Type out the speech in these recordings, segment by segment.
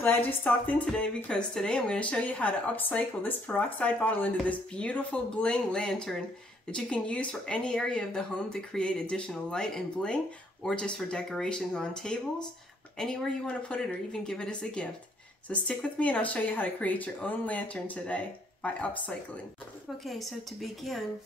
Glad you stopped in today because today I'm going to show you how to upcycle this peroxide bottle into this beautiful bling lantern that you can use for any area of the home to create additional light and bling or just for decorations on tables or anywhere you want to put it or even give it as a gift. So stick with me and I'll show you how to create your own lantern today by upcycling. Okay, so to begin,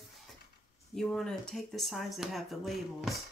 you want to take the sides that have the labels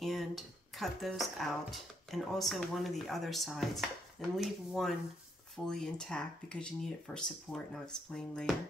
and cut those out and also one of the other sides and leave one fully intact because you need it for support and I'll explain later.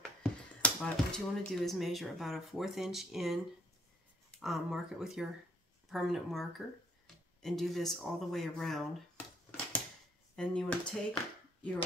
But what you want to do is measure about a fourth inch in, um, mark it with your permanent marker and do this all the way around. And you want to take your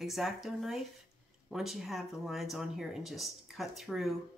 X-Acto knife once you have the lines on here and just cut through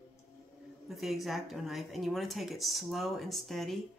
with the X-Acto knife and you want to take it slow and steady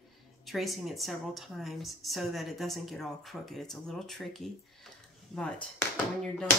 tracing it several times so that it doesn't get all crooked. It's a little tricky, but when you're done,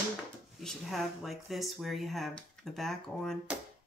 you should have like this where you have the back on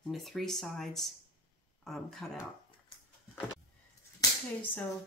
and the three sides um, cut out. Okay, so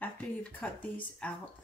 after you've cut these out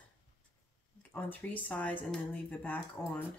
on three sides and then leave the back on,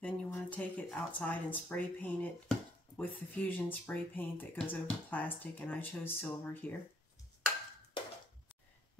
then you want to take it outside and spray paint it with the Fusion spray paint that goes over plastic, and I chose silver here.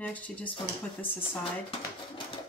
Next, you just want to put this aside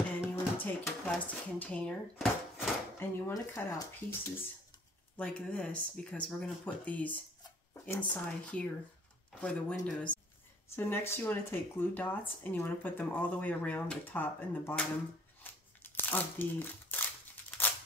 and you want to take your plastic container and you want to cut out pieces like this because we're going to put these inside here for the windows. So next you want to take glue dots and you want to put them all the way around the top and the bottom of the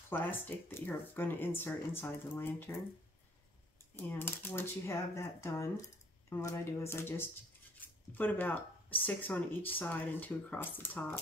plastic that you're going to insert inside the lantern. And once you have that done, and what I do is I just put about six on each side and two across the top.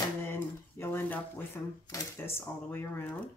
And then you'll end up with them like this all the way around.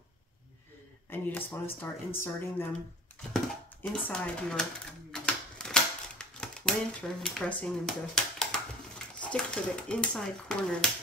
And you just want to start inserting them inside your lantern pressing them to stick to the inside corners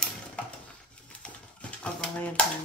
of the lantern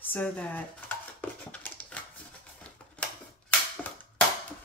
so that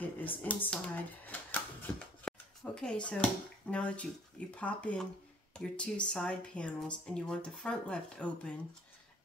it is inside. Okay, so now that you, you pop in your two side panels and you want the front left open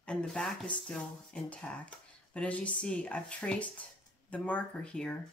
and the back is still intact. But as you see, I've traced the marker here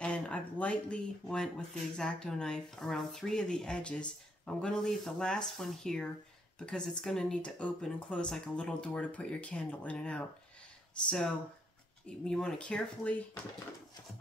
and I've lightly went with the X-Acto knife around three of the edges. I'm going to leave the last one here because it's going to need to open and close like a little door to put your candle in and out. So you want to carefully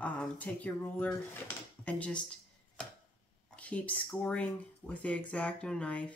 um, take your ruler and just keep scoring with the X-Acto knife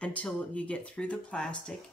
until you get through the plastic.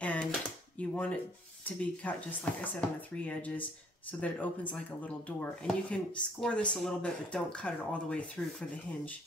And you want it to be cut just like I said on the three edges so that it opens like a little door. And you can score this a little bit but don't cut it all the way through for the hinge.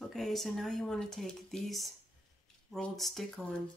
Okay so now you want to take these rolled stick-on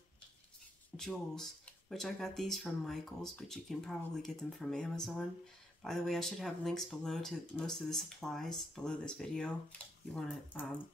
jewels which I got these from Michaels, but you can probably get them from Amazon. By the way, I should have links below to most of the supplies below this video. You want to um,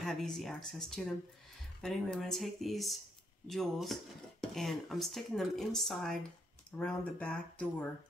have easy access to them. But anyway, I'm going to take these jewels and I'm sticking them inside around the back door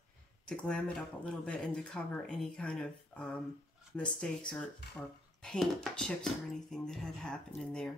to glam it up a little bit and to cover any kind of um, mistakes or, or paint chips or anything that had happened in there.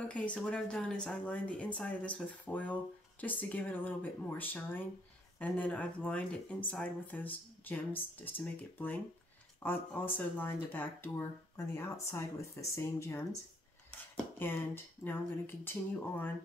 Okay, so what I've done is I lined the inside of this with foil just to give it a little bit more shine. And then I've lined it inside with those gems just to make it bling. I also lined the back door on the outside with the same gems. And now I'm going to continue on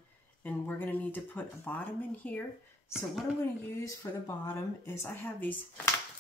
and we're going to need to put a bottom in here. So what I'm going to use for the bottom is I have these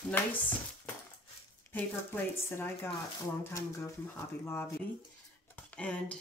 nice paper plates that I got a long time ago from Hobby Lobby and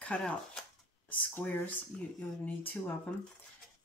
cut out squares. You, you'll need two of them.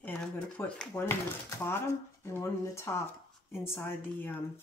And I'm going to put one in the bottom and one in the top inside the, um,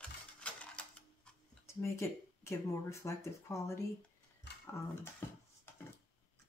to make it give more reflective quality um,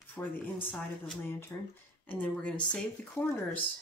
for the inside of the lantern. And then we're going to save the corners.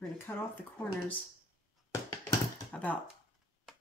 We're going to cut off the corners about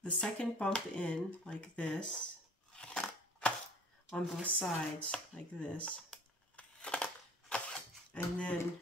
the second bump in like this on both sides like this and then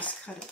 just cut it,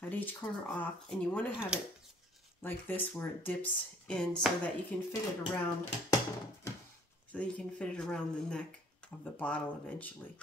cut each corner off, and you want to have it like this where it dips in so that you can fit it around so that you can fit it around the neck of the bottle eventually.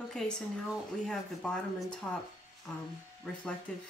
Okay, so now we have the bottom and top um, reflective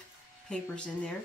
papers in there.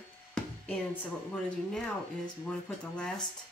And so what we want to do now is we want to put the last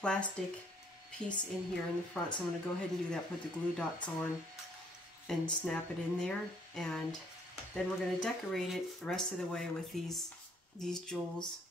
plastic piece in here in the front. So I'm going to go ahead and do that, put the glue dots on and snap it in there. And then we're going to decorate it the rest of the way with these, these jewels.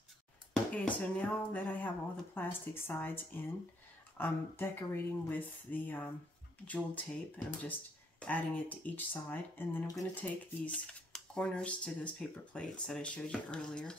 Okay, so now that I have all the plastic sides in, I'm decorating with the um, jewel tape. And I'm just adding it to each side. And then I'm going to take these corners to those paper plates that I showed you earlier.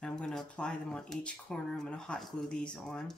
And I'm going to apply them on each corner. I'm going to hot glue these on,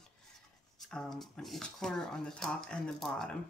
um, on each corner on the top and the bottom.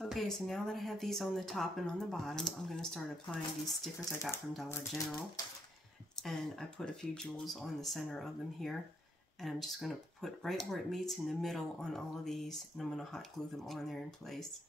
Okay, so now that I have these on the top and on the bottom, I'm going to start applying these stickers I got from Dollar General. And I put a few jewels on the center of them here. And I'm just going to put right where it meets in the middle on all of these. And I'm going to hot glue them on there in place.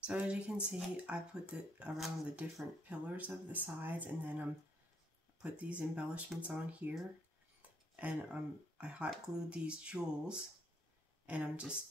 So as you can see, I put it around the different pillars of the sides and then I'm put these embellishments on here and um, I hot glued these jewels and I'm just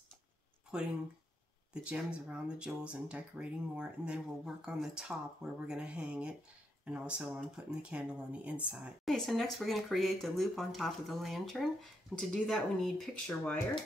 putting the gems around the jewels and decorating more and then we'll work on the top where we're going to hang it and also on putting the candle on the inside. Okay, so next we're going to create the loop on top of the lantern and to do that we need picture wire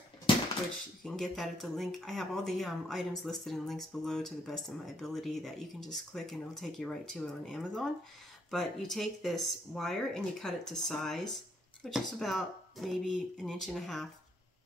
which you can get that at the link. I have all the um, items listed in links below to the best of my ability that you can just click and it'll take you right to it on Amazon. But you take this wire and you cut it to size, which is about maybe an inch and a half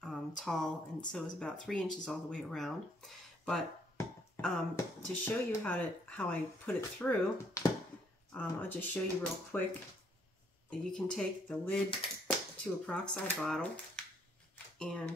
um, tall, and so it's about three inches all the way around. But um, to show you how to how I put it through, um, I'll just show you real quick. You can take the lid to a peroxide bottle and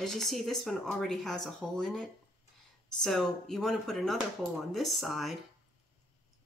as you see, this one already has a hole in it. So you want to put another hole on this side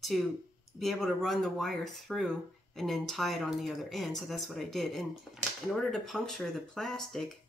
to be able to run the wire through and then tie it on the other end. So that's what I did. And in order to puncture the plastic,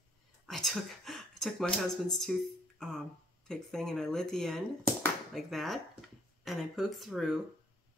I took I took my husband's tooth um, pick thing and I lit the end like that. And I poked through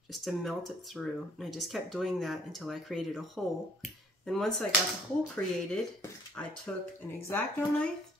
just to melt it through. And I just kept doing that until I created a hole. And once I got the hole created, I took an X-Acto knife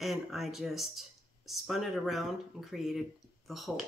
and I just spun it around and created the hole.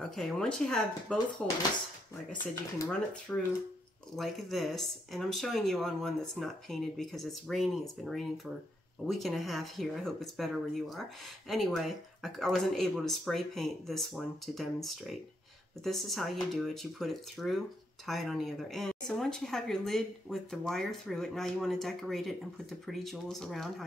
Okay, and once you have both holes, like I said, you can run it through like this. And I'm showing you on one that's not painted because it's raining. It's been raining for a week and a half here. I hope it's better where you are. Anyway, I, I wasn't able to spray paint this one to demonstrate. But this is how you do it. You put it through tie it on the other end. So once you have your lid with the wire through it, now you want to decorate it and put the pretty jewels around how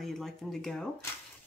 you'd like them to go.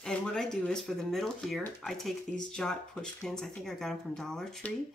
And what I do is for the middle here, I take these Jot push pins. I think I got them from Dollar Tree.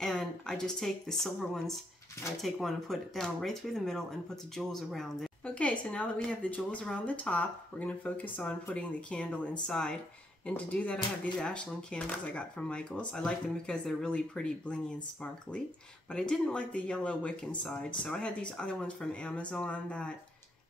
And I just take the silver ones, I take one and put it down right through the middle and put the jewels around it. Okay, so now that we have the jewels around the top, we're going to focus on putting the candle inside. And to do that, I have these Ashland candles I got from Michaels. I like them because they're really pretty blingy and sparkly. But I didn't like the yellow wick inside, so I had these other ones from Amazon that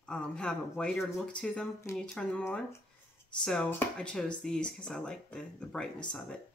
um, have a whiter look to them when you turn them on. So I chose these because I like the, the brightness of it.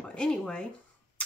But anyway,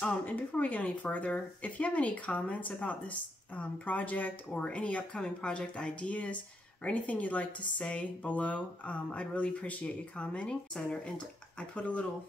um, and before we get any further, if you have any comments about this um, project or any upcoming project ideas, or anything you'd like to say below, um, I'd really appreciate you commenting. Center, and I put a little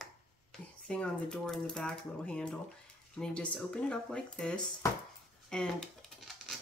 thing on the door in the back, little handle, and you just open it up like this, and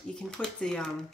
you can put the, um,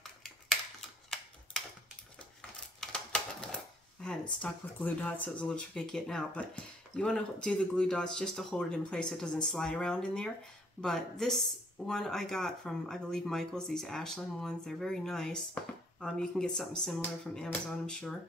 I had it stuck with glue dots, so it was a little tricky getting out, but you want to do the glue dots just to hold it in place so it doesn't slide around in there. But this one I got from, I believe, Michael's, these Ashland ones, they're very nice. Um, you can get something similar from Amazon, I'm sure.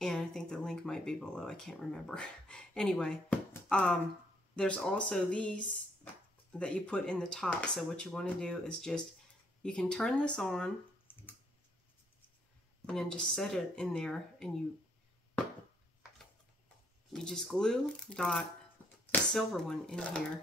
And I think the link might be below. I can't remember. anyway, um, there's also these that you put in the top. So what you want to do is just, you can turn this on and then just set it in there and you you just glue dot the silver one in here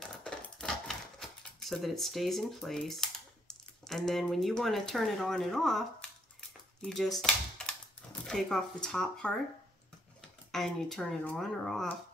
so that it stays in place. And then when you want to turn it on and off, you just take off the top part and you turn it on or off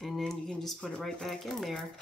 and then you can just put it right back in there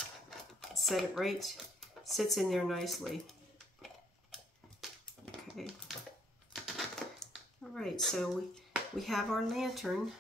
set it right sits in there nicely. Okay. All right, so we, we have our lantern.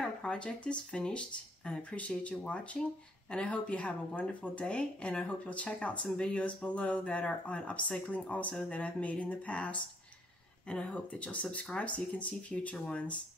Our project is finished. I appreciate you watching and I hope you have a wonderful day and I hope you'll check out some videos below that are on upcycling also that I've made in the past and I hope that you'll subscribe so you can see future ones.